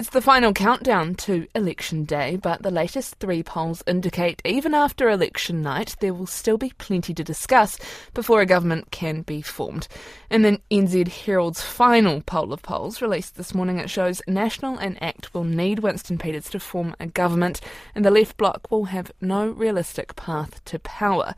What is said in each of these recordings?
It's the final countdown to election day, but the latest three polls indicate even after election night, there will still be plenty to discuss before a government can be formed. In the NZ Herald's final poll of polls released this morning, it shows National and ACT will need Winston Peters to form a government, and the left bloc will have no realistic path to power.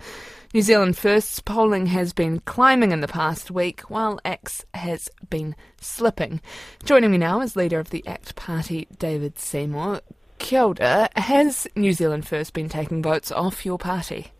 New Zealand First's polling has been climbing in the past week, while ACT's has been slipping. Joining me now is leader of the ACT Party, David Seymour. Kia ora. Has New Zealand First been taking votes off your party?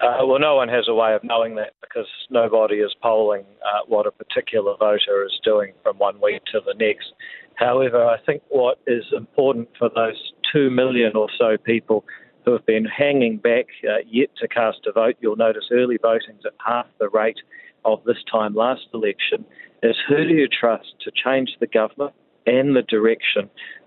Uh, well, no one has a way of knowing that because nobody is polling uh, what a particular voter is doing from one week to the next. However, I think what is important for those two million or so people who have been hanging back uh, yet to cast a vote. You'll notice early voting's at half the rate of this time last election. Is who do you trust to change the government and the direction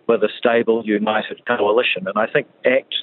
with a stable, united coalition? And I think ACT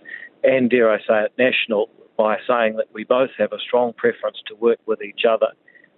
and, dare I say it, National, by saying that we both have a strong preference to work with each other,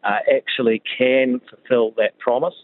uh, actually can fulfil that promise.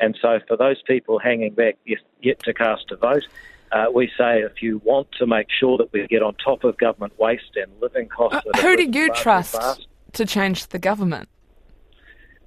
And so, for those people hanging back yet to cast a vote, uh, we say if you want to make sure that we get on top of government waste and living costs. Uh, who do you trust fast, to change the government?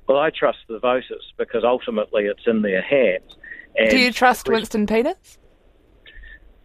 Well, I trust the voters because ultimately it's in their hands. And do you trust Winston Peters?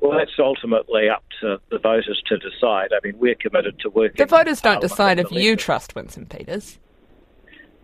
Well, that's ultimately up to the voters to decide. I mean, we're committed to working. The voters don't decide if you trust Winston Peters.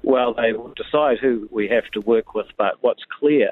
Well, they will decide who we have to work with, but what's clear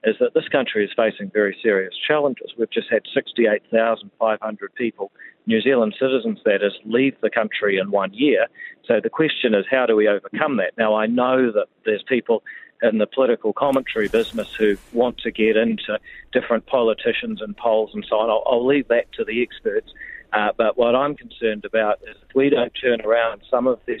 is that this country is facing very serious challenges. We've just had 68,500 people, New Zealand citizens that is, leave the country in one year. So the question is, how do we overcome that? Now, I know that there's people in the political commentary business who want to get into different politicians and polls and so on. I'll, I'll leave that to the experts. Uh, but what I'm concerned about is if we don't turn around some of these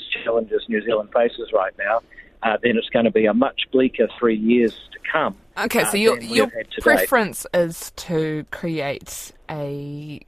challenges New Zealand faces right now, uh, then it's going to be a much bleaker three years to come. Okay, so uh, your, your preference is to create a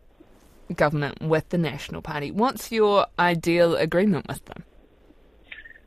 government with the National Party. What's your ideal agreement with them?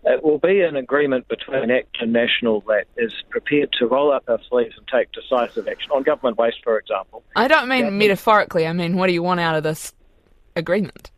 It will be an agreement between ACT and National that is prepared to roll up our sleeves and take decisive action on government waste, for example. I don't mean government. metaphorically. I mean, what do you want out of this agreement?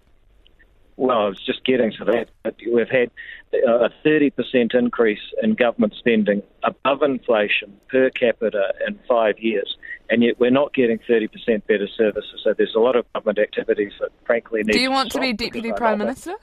Well, I was just getting to that. We've had a 30% increase in government spending above inflation per capita in five years, and yet we're not getting 30% better services. So there's a lot of government activities that, frankly, need. Do you want to, to be deputy prime minister?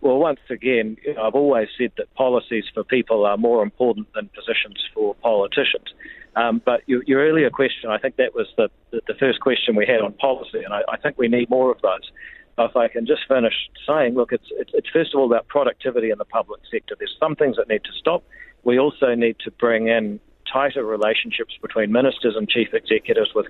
Well, once again, you know, I've always said that policies for people are more important than positions for politicians. Um, but your, your, earlier question, I think that was the, the, the, first question we had on policy, and I, I think we need more of those if I can just finish saying, look, it's, it's, it's first of all about productivity in the public sector. There's some things that need to stop. We also need to bring in tighter relationships between ministers and chief executives with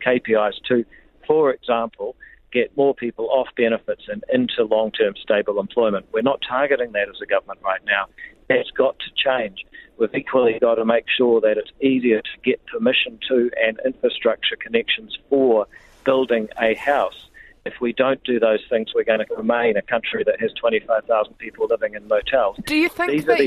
KPIs to, for example, get more people off benefits and into long term stable employment. We're not targeting that as a government right now. That's got to change. We've equally got to make sure that it's easier to get permission to and infrastructure connections for building a house if we don't do those things, we're going to remain a country that has 25,000 people living in motels. Do you think These that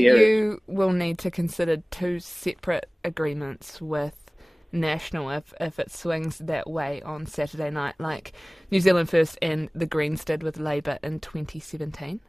you will need to consider two separate agreements with National if, if it swings that way on Saturday night, like New Zealand First and the Greens did with Labour in 2017?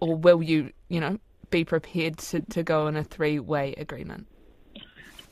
Or will you, you know, be prepared to, to go on a three way agreement?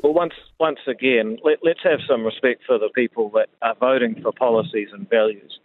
Well, once once again, let, us have some respect for the people that are voting for policies and values.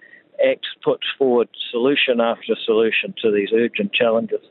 ACT puts forward solution after solution to these urgent challenges.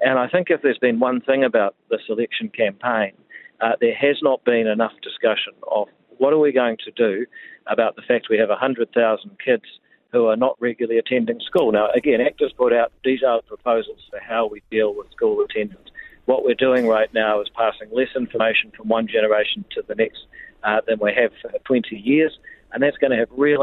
And I think if there's been one thing about this election campaign, uh, there has not been enough discussion of what are we going to do about the fact we have 100,000 kids who are not regularly attending school. Now, again, ACT has put out detailed proposals for how we deal with school attendance. What we're doing right now is passing less information from one generation to the next uh, than we have for 20 years and that's going to have real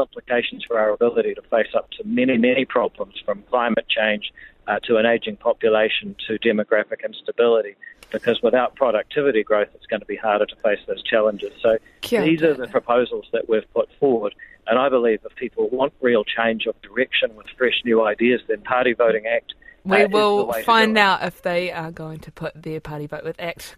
implications for our ability to face up to many, many problems from climate change uh, to an aging population to demographic instability. Because without productivity growth, it's going to be harder to face those challenges. So these are the proposals that we've put forward. And I believe if people want real change of direction with fresh new ideas, then Party Voting Act we will find out if they are going to put their party vote with ACT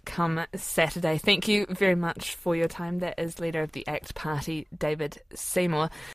come Saturday. Thank you very much for your time. That is leader of the ACT party, David Seymour.